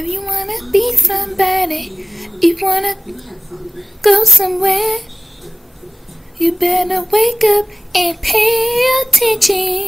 If you wanna be somebody, you wanna go somewhere, you better wake up and pay attention.